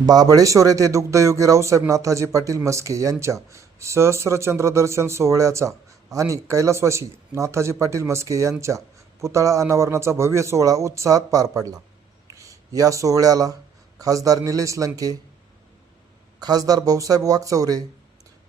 बाबळेश्वर येथे दुग्धयोगी रावसाहेब नाथाजी पाटील मस्के यांच्या सहस्रचंद्र दर्शन सोहळ्याचा आणि कैलासवासी नाथाजी पाटील मस्के यांच्या पुतळा अनावरणाचा भव्य सोहळा उत्साहात पार पडला. या सोहळ्याला खासदार निलेश लंके खासदार भाऊसाहेब वाघचौरे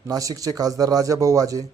नाशिकचे खासदार राजाभाऊ वाजे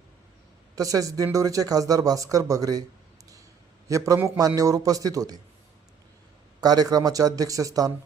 तसेच दिंडोरीचे खासदार भास्कर बगरे हे प्रमुख मान्यवर उपस्थित होते. कार्यक्रमाचे अध्यक्षस्थान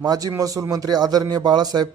माजी महसूल मंत्री आदरणीय बाळासाहेब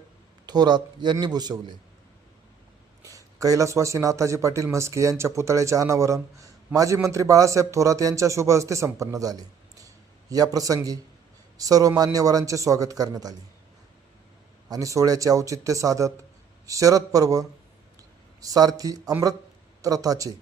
थोरात यांनी भूषवले. कैलासवासी नाथाजी पाटील म्हस्के यांच्या पुतळ्याचे अनावरण माजी मंत्री बाळासाहेब थोरात यांच्या शुभ हस्ते संपन्न झाले. या प्रसंगी सर्व मान्यवरांचे स्वागत करण्यात आले. आणि सोहळ्याचे औचित्य साधत शरद पर्व सारथी अमृत रथाचे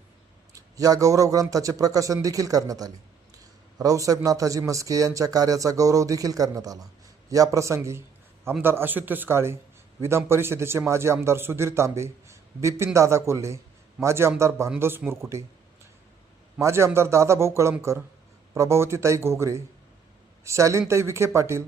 या गौरव ग्रंथाचे प्रकाशन देखील करण्यात आले. रावसाहेब नाथाजी म्हस्के यांच्या कार्याचा गौरव देखील करण्यात आला. या प्रसंगी आमदार आशुतोष काळे विधान परिषदेचे माजी आमदार सुधीर तांबे बिपिन दादा कोल्हे माजी आमदार भानदोस मुरकुटे माजी आमदार दादाभाऊ कळमकर प्रभावतीताई घोगरे शालीनताई विखे पाटील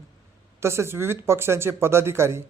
तसेच विविध पक्षांचे पदाधिकारी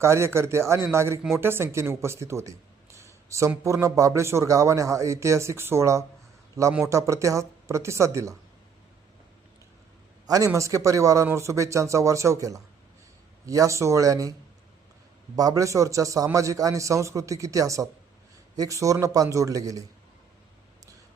कार्यकर्ते आणि नागरिक मोठ्या संख्येने उपस्थित होते. संपूर्ण बाबळेश्वर गावाने हा ऐतिहासिक सोहळाला मोठा प्रतिहा प्रतिसाद दिला आणि म्हस्के परिवारांवर शुभेच्छांचा वर्षाव केला. या सोहळ्याने बाबळेश्वरच्या सामाजिक आणि सांस्कृतिक इतिहासात एक सुवर्णपान जोडले गेले.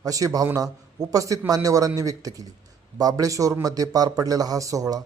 अशी भावना उपस्थित मान्यवरांनी व्यक्त केली. बाबळेश्वरमध्ये पार पडलेला हा सोहळा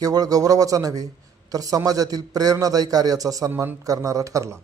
केवळ गौरवाचा नव्हे तर समाजातील प्रेरणादायी कार्याचा सन्मान करणारा ठरला.